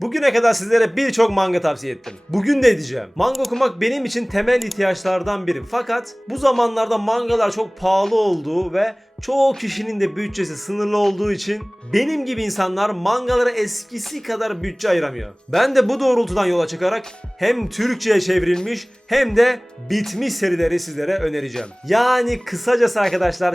Bugüne kadar sizlere birçok manga tavsiye ettim. Bugün de edeceğim. Manga okumak benim için temel ihtiyaçlardan biri. Fakat bu zamanlarda mangalar çok pahalı olduğu ve çoğu kişinin de bütçesi sınırlı olduğu için benim gibi insanlar mangalara eskisi kadar bütçe ayıramıyor. Ben de bu doğrultudan yola çıkarak hem Türkçe'ye çevrilmiş hem de bitmiş serileri sizlere önereceğim. Yani kısacası arkadaşlar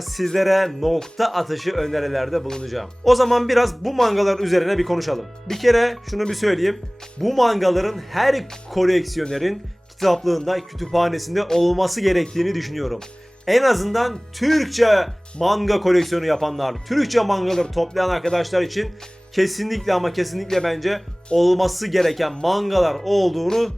sizlere nokta atışı önerilerde bulunacağım. O zaman biraz bu mangalar üzerine bir konuşalım. Bir kere şunu bir söyleyeyim. Bu mangaların her koleksiyonerin kitaplığında, kütüphanesinde olması gerektiğini düşünüyorum. En azından Türkçe manga koleksiyonu yapanlar, Türkçe mangaları toplayan arkadaşlar için kesinlikle ama kesinlikle bence olması gereken mangalar olduğunu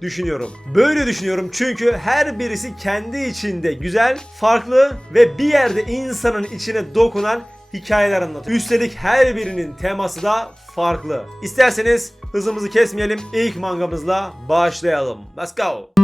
düşünüyorum. Böyle düşünüyorum çünkü her birisi kendi içinde güzel, farklı ve bir yerde insanın içine dokunan hikayeler anlatıyor. Üstelik her birinin teması da farklı. İsterseniz hızımızı kesmeyelim. İlk mangamızla başlayalım. Let's go.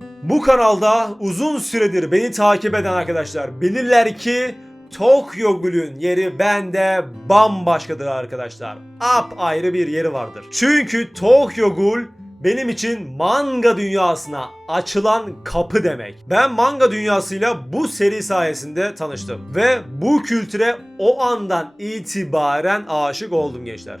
Bu kanalda uzun süredir beni takip eden arkadaşlar bilirler ki Tokyo Ghoul'ün yeri bende bambaşkadır arkadaşlar. Ap ayrı bir yeri vardır. Çünkü Tokyo Ghoul benim için manga dünyasına açılan kapı demek. Ben manga dünyasıyla bu seri sayesinde tanıştım ve bu kültüre o andan itibaren aşık oldum gençler.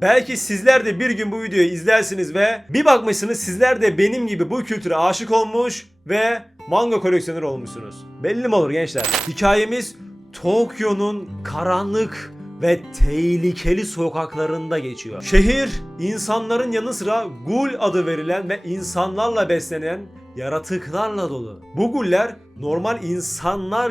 Belki sizler de bir gün bu videoyu izlersiniz ve bir bakmışsınız sizler de benim gibi bu kültüre aşık olmuş ve manga koleksiyoneri olmuşsunuz. Belli mi olur gençler? Hikayemiz Tokyo'nun karanlık ve tehlikeli sokaklarında geçiyor. Şehir insanların yanı sıra gul adı verilen ve insanlarla beslenen yaratıklarla dolu. Bu guller normal insanlar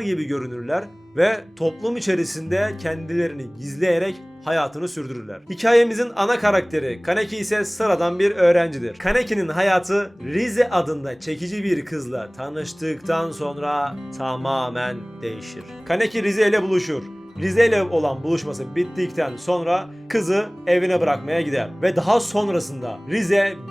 gibi görünürler ve toplum içerisinde kendilerini gizleyerek hayatını sürdürürler. Hikayemizin ana karakteri Kaneki ise sıradan bir öğrencidir. Kaneki'nin hayatı Rize adında çekici bir kızla tanıştıktan sonra tamamen değişir. Kaneki Rize ile buluşur. Rize ile olan buluşması bittikten sonra kızı evine bırakmaya gider. Ve daha sonrasında Rize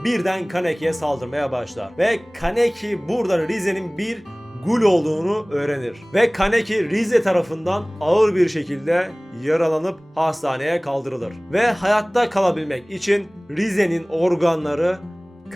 birden Kaneki'ye saldırmaya başlar. Ve Kaneki burada Rize'nin bir Gul olduğunu öğrenir. Ve Kaneki Rize tarafından ağır bir şekilde yaralanıp hastaneye kaldırılır. Ve hayatta kalabilmek için Rize'nin organları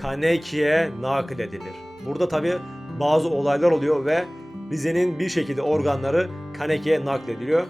Kaneki'ye nakledilir. Burada tabi bazı olaylar oluyor ve Rize'nin bir şekilde organları Kaneki'ye naklediliyor.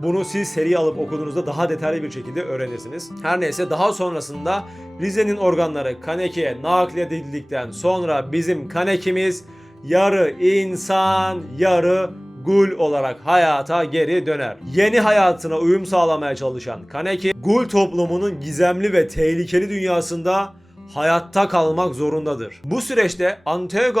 Bunu siz seri alıp okuduğunuzda daha detaylı bir şekilde öğrenirsiniz. Her neyse daha sonrasında Rize'nin organları Kaneki'ye nakledildikten sonra bizim Kaneki'miz yarı insan, yarı Gul olarak hayata geri döner. Yeni hayatına uyum sağlamaya çalışan Kaneki, Gul toplumunun gizemli ve tehlikeli dünyasında hayatta kalmak zorundadır. Bu süreçte Antego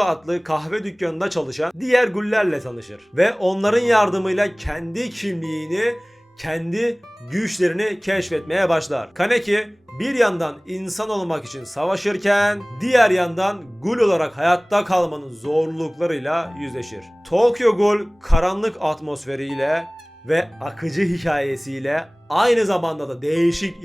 adlı kahve dükkanında çalışan diğer gullerle tanışır ve onların yardımıyla kendi kimliğini, kendi güçlerini keşfetmeye başlar. Kaneki bir yandan insan olmak için savaşırken diğer yandan Gul olarak hayatta kalmanın zorluklarıyla yüzleşir. Tokyo Ghoul karanlık atmosferiyle ve akıcı hikayesiyle aynı zamanda da değişik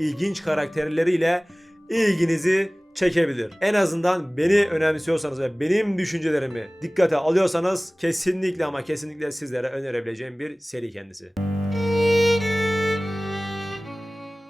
ilginç karakterleriyle ilginizi çekebilir. En azından beni önemsiyorsanız ve benim düşüncelerimi dikkate alıyorsanız kesinlikle ama kesinlikle sizlere önerebileceğim bir seri kendisi.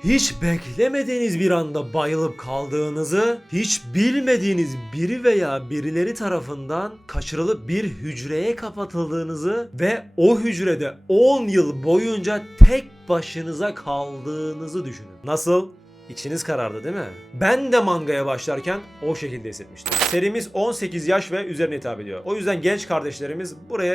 Hiç beklemediğiniz bir anda bayılıp kaldığınızı, hiç bilmediğiniz biri veya birileri tarafından kaçırılıp bir hücreye kapatıldığınızı ve o hücrede 10 yıl boyunca tek başınıza kaldığınızı düşünün. Nasıl? İçiniz karardı değil mi? Ben de mangaya başlarken o şekilde hissetmiştim. Serimiz 18 yaş ve üzerine hitap ediyor. O yüzden genç kardeşlerimiz buraya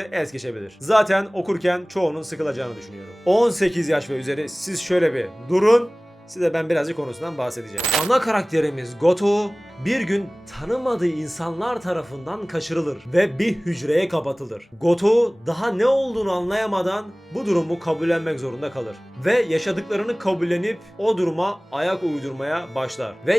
es geçebilir. Zaten okurken çoğunun sıkılacağını düşünüyorum. 18 yaş ve üzeri siz şöyle bir durun. Size ben birazcık konusundan bahsedeceğim. Ana karakterimiz Goto bir gün tanımadığı insanlar tarafından kaçırılır ve bir hücreye kapatılır. Goto daha ne olduğunu anlayamadan bu durumu kabullenmek zorunda kalır. Ve yaşadıklarını kabullenip o duruma ayak uydurmaya başlar. Ve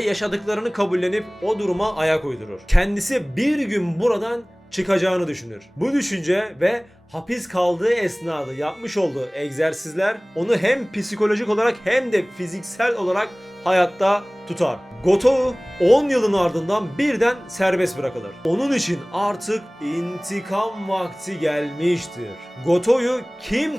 yaşadıklarını kabullenip o duruma ayak uydurur. Kendisi bir gün buradan çıkacağını düşünür. Bu düşünce ve hapis kaldığı esnada yapmış olduğu egzersizler onu hem psikolojik olarak hem de fiziksel olarak hayatta tutar. Goto 10 yılın ardından birden serbest bırakılır. Onun için artık intikam vakti gelmiştir. Goto'yu kim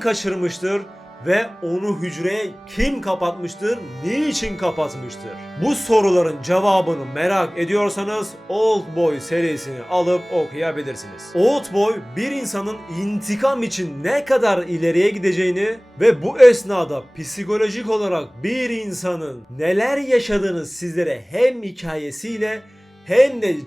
kaçırmıştır Ve onu hücreye kim kapatmıştır, niçin kapatmıştır? Bu soruların cevabını merak ediyorsanız Old Boy serisini alıp okuyabilirsiniz. Old Boy bir insanın intikam için ne kadar ileriye gideceğini ve bu esnada psikolojik olarak bir insanın neler yaşadığını sizlere hem hikayesiyle hem de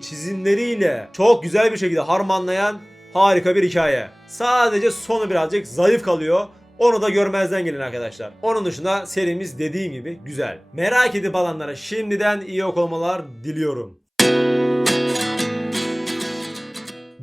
çizimleriyle çok güzel bir şekilde harmanlayan harika bir hikaye. Sadece sonu birazcık zayıf kalıyor. Onu da görmezden gelin arkadaşlar. Onun dışında serimiz dediğim gibi güzel. Merak edip alanlara şimdiden iyi okumalar diliyorum.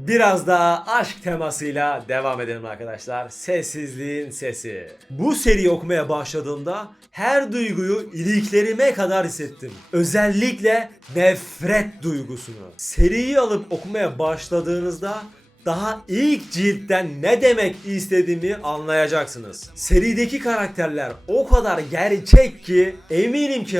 Biraz daha aşk temasıyla devam edelim arkadaşlar. Sessizliğin sesi. Bu seriyi okumaya başladığımda her duyguyu iliklerime kadar hissettim. Özellikle nefret duygusunu. Seriyi alıp okumaya başladığınızda daha ilk ciltten ne demek istediğimi anlayacaksınız. Serideki karakterler o kadar gerçek ki eminim ki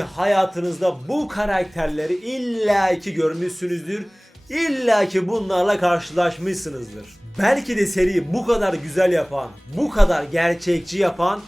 hayatınızda bu karakterleri illaki görmüşsünüzdür. İlla ki bunlarla karşılaşmışsınızdır. Belki de seriyi bu kadar güzel yapan, bu kadar gerçekçi yapan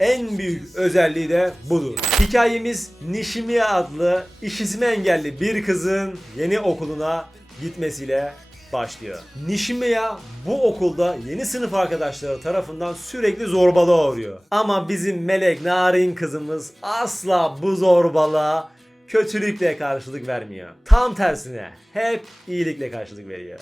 en büyük özelliği de budur. Hikayemiz Nishimiya adlı işitme engelli bir kızın yeni okuluna gitmesiyle başlıyor. Nishimiya bu okulda yeni sınıf arkadaşları tarafından sürekli zorbalığa uğruyor. Ama bizim melek narin kızımız asla bu zorbalığa kötülükle karşılık vermiyor. Tam tersine hep iyilikle karşılık veriyor.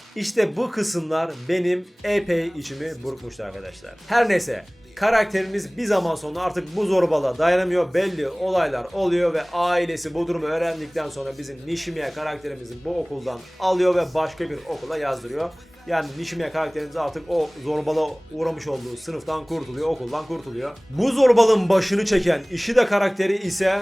İşte bu kısımlar benim epey içimi burkmuştu arkadaşlar. Her neyse karakterimiz bir zaman sonra artık bu zorbalığa dayanamıyor. Belli olaylar oluyor ve ailesi bu durumu öğrendikten sonra bizim Nishimiya karakterimizi bu okuldan alıyor ve başka bir okula yazdırıyor. Yani Nishimiya karakterimiz artık o zorbalığa uğramış olduğu sınıftan kurtuluyor, okuldan kurtuluyor. Bu zorbalığın başını çeken Ishida karakteri ise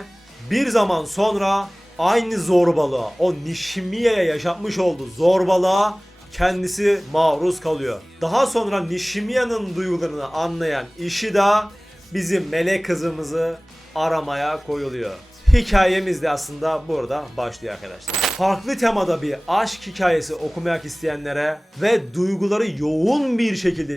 bir zaman sonra aynı zorbalığa, o Nishimiya'ya yaşatmış olduğu zorbalığa kendisi maruz kalıyor. Daha sonra Nishimiya'nın duygularını anlayan Ishida bizim melek kızımızı aramaya koyuluyor. Hikayemiz de aslında burada başlıyor arkadaşlar. Farklı temada bir aşk hikayesi okumak isteyenlere ve duyguları yoğun bir şekilde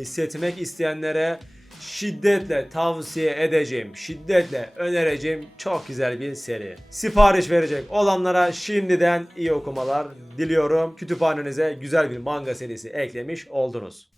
hissetmek isteyenlere şiddetle tavsiye edeceğim, şiddetle önereceğim çok güzel bir seri. Sipariş verecek olanlara şimdiden iyi okumalar diliyorum. Kütüphanenize güzel bir manga serisi eklemiş oldunuz.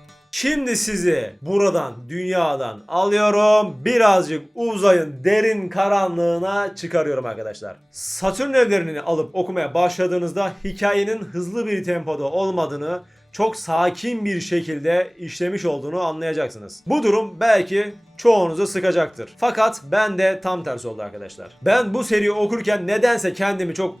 Şimdi sizi buradan, dünyadan alıyorum. Birazcık uzayın derin karanlığına çıkarıyorum arkadaşlar. Satürn evlerini alıp okumaya başladığınızda hikayenin hızlı bir tempoda olmadığını çok sakin bir şekilde işlemiş olduğunu anlayacaksınız. Bu durum belki çoğunuzu sıkacaktır. Fakat ben de tam tersi oldu arkadaşlar. Ben bu seriyi okurken nedense kendimi çok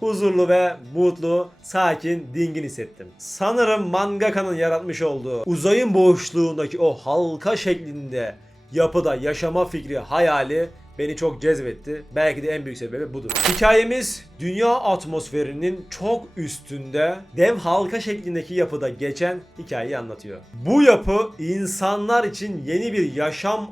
huzurlu ve mutlu, sakin, dingin hissettim. Sanırım mangakanın yaratmış olduğu uzayın boşluğundaki o halka şeklinde yapıda yaşama fikri, hayali beni çok cezbetti. Belki de en büyük sebebi budur. Hikayemiz dünya atmosferinin çok üstünde dev halka şeklindeki yapıda geçen hikayeyi anlatıyor. Bu yapı insanlar için yeni bir yaşam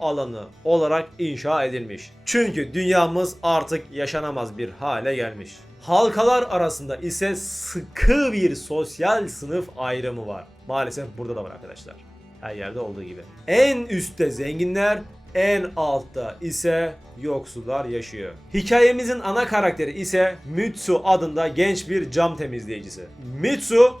alanı olarak inşa edilmiş. Çünkü dünyamız artık yaşanamaz bir hale gelmiş. Halkalar arasında ise sıkı bir sosyal sınıf ayrımı var. Maalesef burada da var arkadaşlar. Her yerde olduğu gibi. En üstte zenginler, en altta ise yoksullar yaşıyor. Hikayemizin ana karakteri ise Mitsu adında genç bir cam temizleyicisi. Mitsu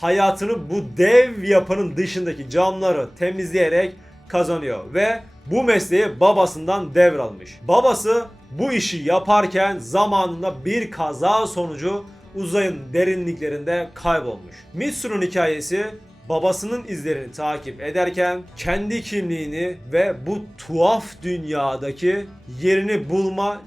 hayatını bu dev yapının dışındaki camları temizleyerek kazanıyor ve bu mesleği babasından devralmış. Babası bu işi yaparken zamanında bir kaza sonucu uzayın derinliklerinde kaybolmuş. Mitsu'nun hikayesi babasının izlerini takip ederken kendi kimliğini ve bu tuhaf dünyadaki yerini bulma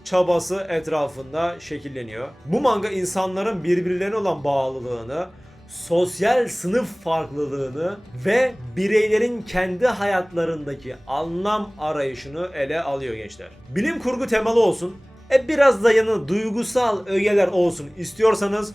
çabası etrafında şekilleniyor. Bu manga insanların birbirlerine olan bağlılığını, sosyal sınıf farklılığını ve bireylerin kendi hayatlarındaki anlam arayışını ele alıyor gençler. Bilim kurgu temalı olsun, e biraz da yanı duygusal ögeler olsun istiyorsanız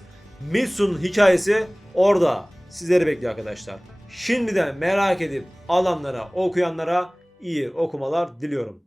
Mitsu'nun hikayesi orada sizleri bekliyor arkadaşlar. Şimdiden merak edip alanlara, okuyanlara iyi okumalar diliyorum.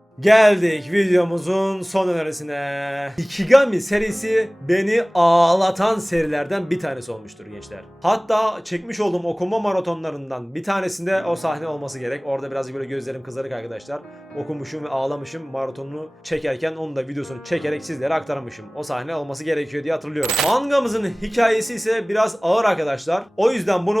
Geldik videomuzun son önerisine. Ikigami serisi beni ağlatan serilerden bir tanesi olmuştur gençler. Hatta çekmiş olduğum okuma maratonlarından bir tanesinde o sahne olması gerek. Orada birazcık böyle gözlerim kızarık arkadaşlar. Okumuşum ve ağlamışım maratonunu çekerken onun da videosunu çekerek sizlere aktarmışım. O sahne olması gerekiyor diye hatırlıyorum. Mangamızın hikayesi ise biraz ağır arkadaşlar. O yüzden bunu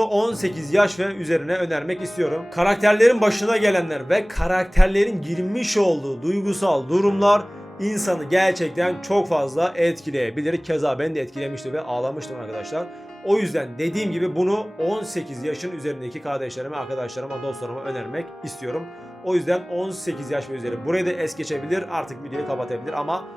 18 yaş ve üzerine önermek istiyorum. Karakterlerin başına gelenler ve karakterlerin girmiş olduğu duygusal durumlar insanı gerçekten çok fazla etkileyebilir. Keza beni de etkilemişti ve ağlamıştım arkadaşlar. O yüzden dediğim gibi bunu 18 yaşın üzerindeki kardeşlerime, arkadaşlarıma, dostlarıma önermek istiyorum. O yüzden 18 yaş ve üzeri burayı da es geçebilir artık videoyu kapatabilir ama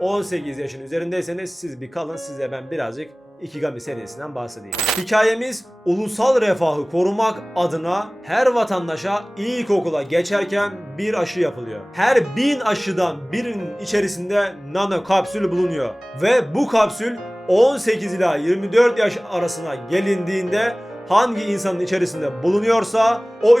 18 yaşın üzerindeyseniz siz bir kalın size ben birazcık Ikigami serisinden bahsedeyim. Hikayemiz ulusal refahı korumak adına her vatandaşa ilkokula geçerken bir aşı yapılıyor. Her bin aşıdan birinin içerisinde nano kapsül bulunuyor. Ve bu kapsül 18 ila 24 yaş arasına gelindiğinde hangi insanın içerisinde bulunuyorsa o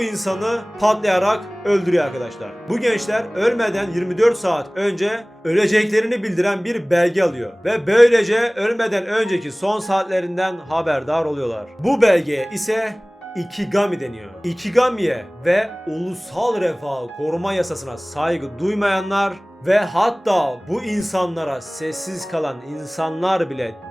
insanı patlayarak öldürüyor arkadaşlar. Bu gençler ölmeden 24 saat önce öleceklerini bildiren bir belge alıyor ve böylece ölmeden önceki son saatlerinden haberdar oluyorlar. Bu belgeye ise Ikigami deniyor. Ikigami'ye ve ulusal refahı koruma yasasına saygı duymayanlar ve hatta bu insanlara sessiz kalan insanlar bile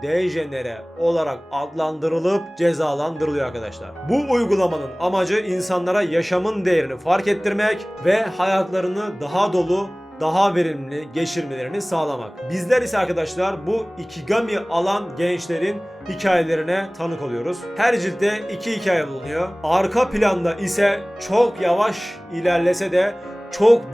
dejenere olarak adlandırılıp cezalandırılıyor arkadaşlar. Bu uygulamanın amacı insanlara yaşamın değerini fark ettirmek ve hayatlarını daha dolu daha verimli geçirmelerini sağlamak. Bizler ise arkadaşlar bu Ikigami alan gençlerin hikayelerine tanık oluyoruz. Her ciltte iki hikaye bulunuyor. Arka planda ise çok yavaş ilerlese de çok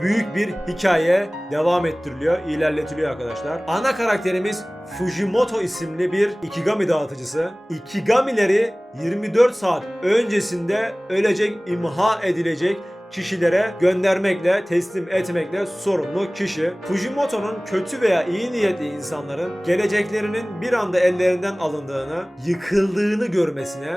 büyük bir hikaye devam ettiriliyor, ilerletiliyor arkadaşlar. Ana karakterimiz Fujimoto isimli bir Ikigami dağıtıcısı. Ikigamileri 24 saat öncesinde ölecek, imha edilecek kişilere göndermekle, teslim etmekle sorumlu kişi. Fujimoto'nun kötü veya iyi niyetli insanların geleceklerinin bir anda ellerinden alındığını, yıkıldığını görmesine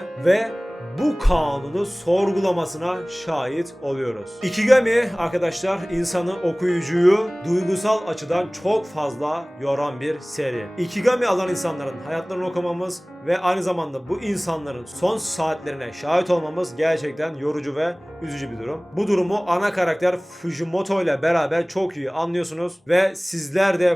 ve bu kanunu sorgulamasına şahit oluyoruz. Ikigami arkadaşlar insanı okuyucuyu duygusal açıdan çok fazla yoran bir seri. Ikigami alan insanların hayatlarını okumamız ve aynı zamanda bu insanların son saatlerine şahit olmamız gerçekten yorucu ve üzücü bir durum. Bu durumu ana karakter Fujimoto ile beraber çok iyi anlıyorsunuz ve sizler de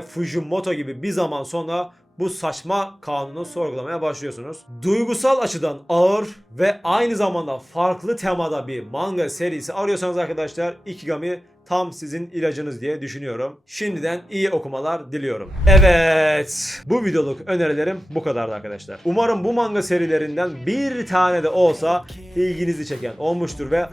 Fujimoto gibi bir zaman sonra bu saçma kanunu sorgulamaya başlıyorsunuz. Duygusal açıdan ağır ve aynı zamanda farklı temada bir manga serisi arıyorsanız arkadaşlar Ikigami tam sizin ilacınız diye düşünüyorum. Şimdiden iyi okumalar diliyorum. Evet, bu videoluk önerilerim bu kadardı arkadaşlar. Umarım bu manga serilerinden bir tane de olsa ilginizi çeken olmuştur ve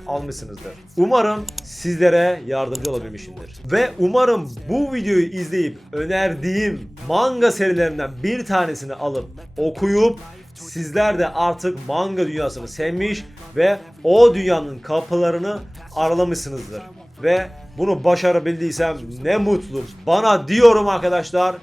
almışsınızdır. Umarım sizlere yardımcı olabilmişimdir. Ve umarım bu videoyu izleyip önerdiğim manga serilerinden bir tanesini alıp okuyup sizler de artık manga dünyasını sevmiş ve o dünyanın kapılarını aralamışsınızdır. Ve bunu başarabildiysem ne mutlu bana diyorum arkadaşlar.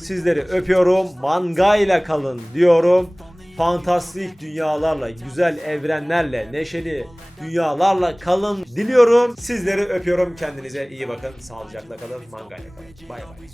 Sizleri öpüyorum. Manga ile kalın diyorum. Fantastik dünyalarla, güzel evrenlerle, neşeli dünyalarla kalın diliyorum. Sizleri öpüyorum. Kendinize iyi bakın. Sağlıcakla kalın. Manga ile kalın. Bay bay.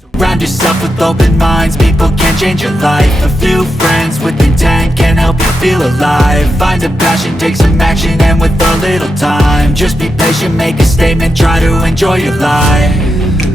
Surround yourself with open minds, people can change your life. A few friends with intent can help you feel alive. Find a passion, take some action, and with a little time, just be patient, make a statement, try to enjoy your life.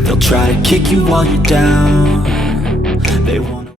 They'll try to kick you while you're down. They won't.